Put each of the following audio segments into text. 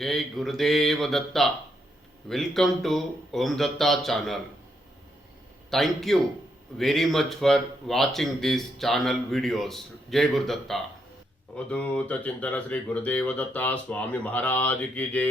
జై Gurudeva Datta. Welcome to Om Datta channel thank you very much for watching this channel videos జై గురుదత్త అవధూత చింతన శ్రీ గురుదేవ దత్త స్వామి మహారాజుకి జై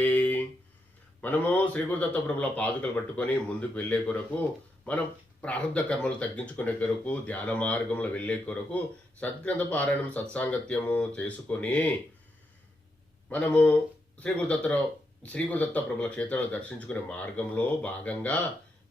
మనము శ్రీ గురుదత్త ప్రభుల పాదుకలు పట్టుకొని ముందుకు వెళ్ళే కొరకు మనం ప్రారంభ కర్మలు తగ్గించుకునే కొరకు ధ్యాన మార్గంలో వెళ్ళే కొరకు సద్గ్రంథ పారాయణం సత్సాంగత్యము చేసుకొని మనము శ్రీ గురుదత్తరావు శ్రీ గురుదత్త ప్రభుల క్షేత్రాలు దర్శించుకునే మార్గంలో భాగంగా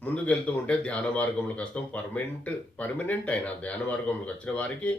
ముందుకు వెళ్తూ ఉంటే ధ్యాన మార్గంలోకి వస్తాం పర్మనెంట్ పర్మనెంట్ అయిన ధ్యాన మార్గంలోకి వచ్చిన వారికి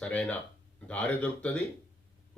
సరైన దారి దొరుకుతుంది.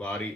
వారి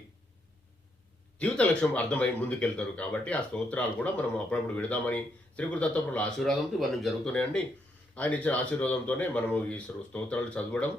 జీవిత లక్ష్యం అర్థమై ముందుకెళ్తారు కాబట్టి ఆ స్తోత్రాలు కూడా మనం అప్పుడప్పుడు విడదామని శ్రీ గురుదత్త ప్రభుల ఆశీర్వాదంతో ఇవన్నీ జరుగుతున్నాయండి ఆయన ఇచ్చిన ఆశీర్వాదంతోనే మనము ఈ స్తోత్రాలు చదవడం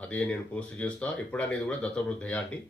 అదే నేను పోస్ట్ చేస్తా. ఎప్పుడనేది కూడా దత్తప్రభు దయా అండి.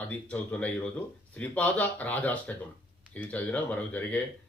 అది చదువుతున్న ఈరోజు శ్రీపాద రాజాష్టకం. ఇది చదివినా మనకు జరిగే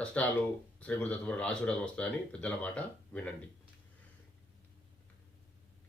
కష్టాలు శ్రీ గురుదత్త ఆశీర్వాదం వస్తాయని పెద్దల మాట వినండి.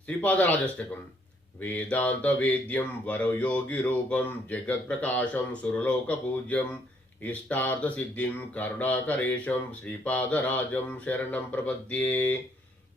శ్రీపాద రాజాష్టకం. వేదాంత వేద్యం వరయోగి రూపం జగత్ ప్రకాశం సురలోక పూజ్యం ఇష్టార్థ సిద్ధిం కరుణాకరేశం శ్రీపాదరాజం శరణం ప్రపద్యే.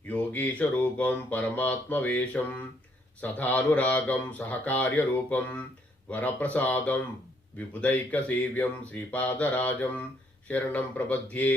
యోగీశ రూపం పరమాత్మవేశం సదానురాగం సహకార్య రూపం வரப்பிரசாதம் விபுதைக்க சேவியம் ஸ்ரீபாதராஜம் சரணம் பிரபத்யே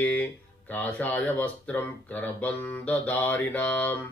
காஷாய வஸ்திரம் கரபந்ததாரிணாம்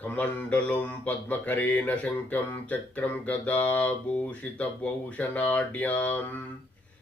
கமண்டலும் பத்மகரேன சங்கம் சக்கரம் கதாபூஷிதபௌஷநாட்யாம்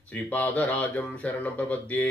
ஸ்ரீபாதராஜம் சரணம் பிரபத்யே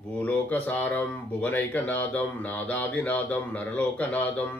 பூலோகசாரம் புவனைக்கநாதம் நாதாதிநாதம் நரலோகநாதம்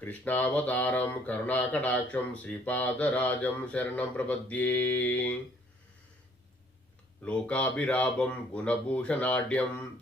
कृष्णावतारम कर्णाकटाक्षम श्रीपादराजं शरण प्रपद्ये। लोकाभिराभं गुणभूषणाढ्यं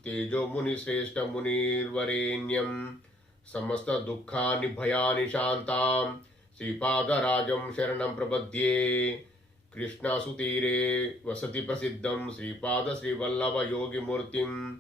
समस्त दुखा भयानि शांता श्रीपादराजं शरण प्रपद्ये। कृष्णसुतीरे वसति श्रीपाद श्रीपादश्रीवल्लभयोगिमूर्तिं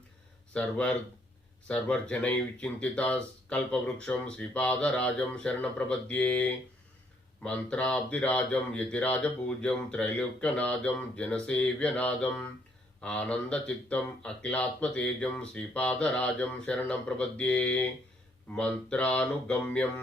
सर्वर् सर्वर्जनैः चिन्तितास्कल्पवृक्षं श्रीपादराजं शरणप्रपद्ये, मन्त्राब्धिराजं यतिराजपूज्यं त्रैलोक्यनादं जनसेव्यनादम् आनन्दचित्तम् अखिलात्मतेजं श्रीपादराजं शरणं प्रपद्ये मन्त्रानुगम्यं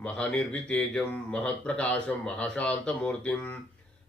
महनिर्वितेजं महत्प्रकाशं महाशान्तमूर्तिं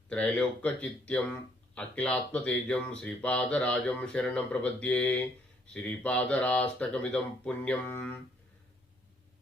त्रैलोक्यचित्यम् अखिलात्मतेज श्रीपादराजं शरण प्रपद्ये श्रीपादराष्टकमिदं पुण्यं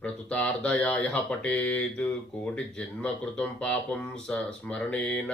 प्रतुतार्दया यः पठेत् कोटिजन्मकृतं पापं स स्मरणेन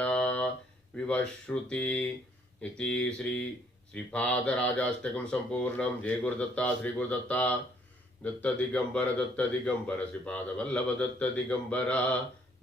विवश्रुति। इति श्री श्रीपादराजाष्टकं सम्पूर्णं। जय गुरुदत्ता श्रीगुरुदत्ता दत्तदिगम्बर दत्तदिगम्बर, श्रीपादवल्लभ, दत्तदिगम्बर।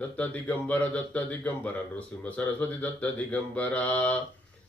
दत्तदिगम्बर दत्तदिगम्बर, नृसिंह सरस्वती दत्त दिगंबरा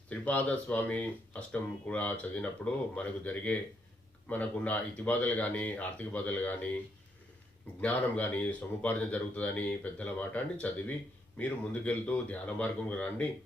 త్రిపాద స్వామి అష్టం కూడా చదివినప్పుడు మనకు జరిగే మనకున్న ఇతి బాధలు కానీ ఆర్థిక బాధలు కానీ జ్ఞానం కానీ సముపార్జన జరుగుతుందని పెద్దల మాట అండి. చదివి మీరు ముందుకెళ్తూ ధ్యాన మార్గం రండి.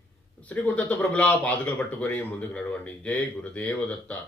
శ్రీ గురుదత్త ప్రభుల పాదుకలు పట్టుకొని ముందుకు నడవండి. జై గురుదేవ దత్త.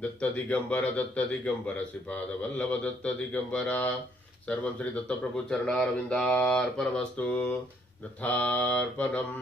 దత్త దిగంబర దత్త దిగంబర శ్రీపాద వల్లభ దత్త దిగంబర. సర్వం శ్రీ దత్తప్రభు చరణారవిందార్పణమస్తు. దత్తార్పణం.